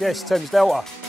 Yes, Thames Delta.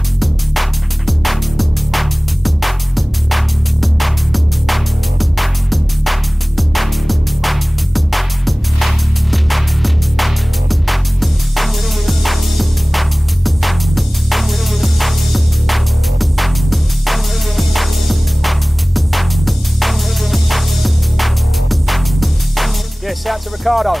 Ricardo.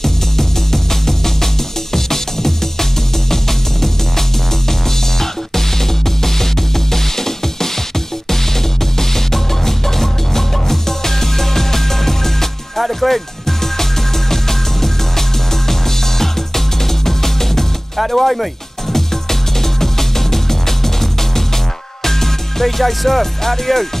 DJ Surf, out to you.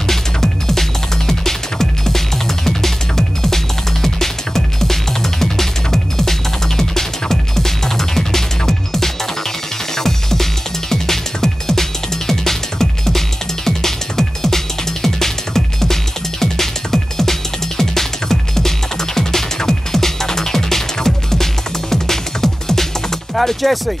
Jesse.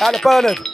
Out of Bernard.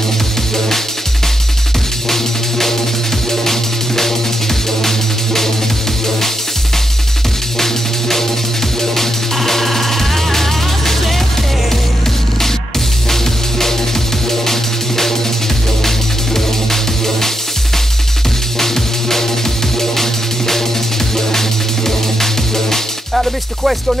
On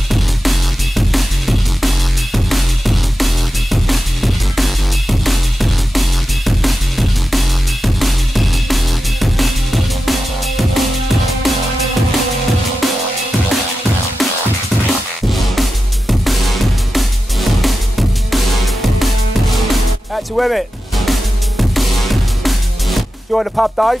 The pub, Dave.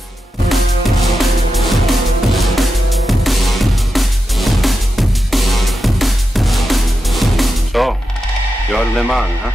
So, you're the man, huh?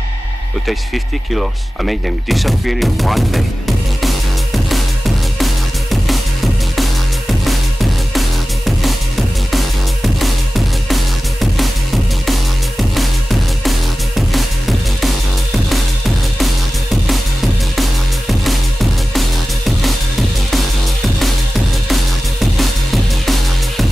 Who takes 50 kilos I make them disappear in one day.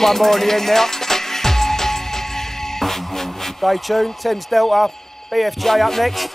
One more in the end now. Stay tuned, Thames Delta, BFJ up next.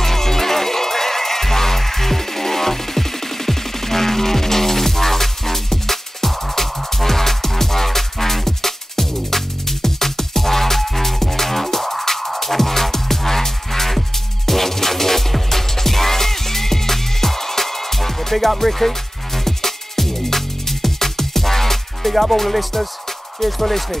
All the listeners. Cheers for listening.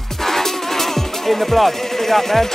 In the blood. Big up, man.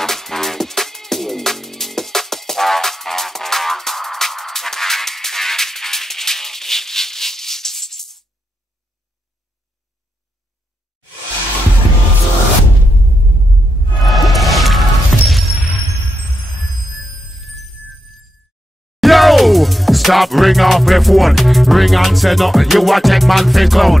Phone. Ring and say nothing. You a take man for clown.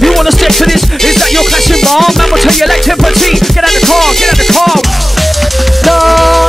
You wanna step to this? Is that your clashing bar? Man will tell you like temperature. Get out the car, get out the car. No,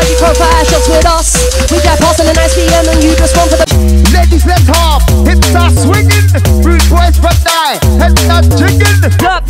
you can't fire shots with us. We get past in the nice PM and you just run for the. Ladies, let's hop. Hips are swinging. Rude boys from die. Head not jigging. Up.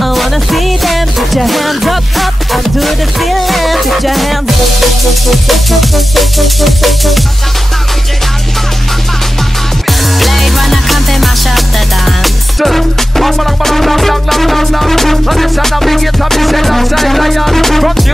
I wanna see them. Put your hands up, up, up to the ceiling. Put your hands Blade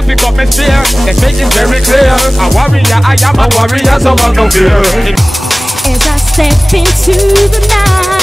pick up my fear. Let's make it very clear. A warrior, I am a warrior, so I'm no fear. As I step into the night.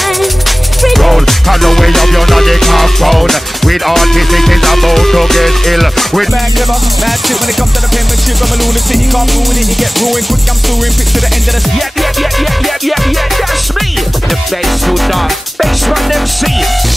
Bring Roll, cut the way of your naughty calf crown. With artistic is about to get ill. With Bang never, mad shit when it comes to the penmanship. I'm a lunatic, you can't ruin it, you get ruined quick. I'm suing, pick to the end of the. Yeah, yeah, yeah, yeah, yeah, yeah, yeah, that's me. The bass to the bassman MC.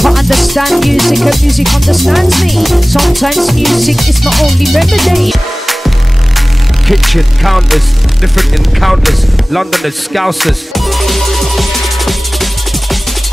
I understand music and music understands me. Sometimes music is my only remedy. kitchen counters, different encounters, Londoners, Scousers.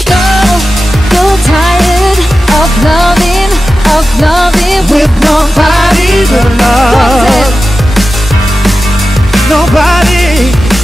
You're tired of loving, of loving with nobody love. nobody.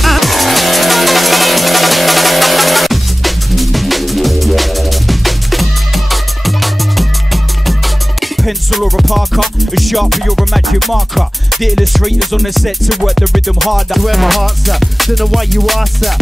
Pencil or a parker, a sharpie or a magic marker. The illustrators on the set to work the rhythm harder. where my heart's at. Don't know why you ask that.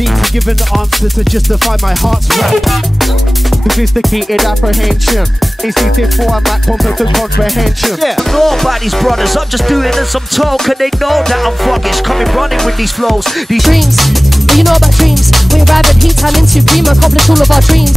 Need to give an answer to justify my heart's rap. Sophisticated apprehension. AC4, I'm at competent comprehension. Yeah. Nobody's brothers, I'm just doing as I'm told. Can they know that I'm fucking coming running with these flows? These Dreams, what you know about dreams? We arrive at heat time in supreme, accomplish all of our dreams.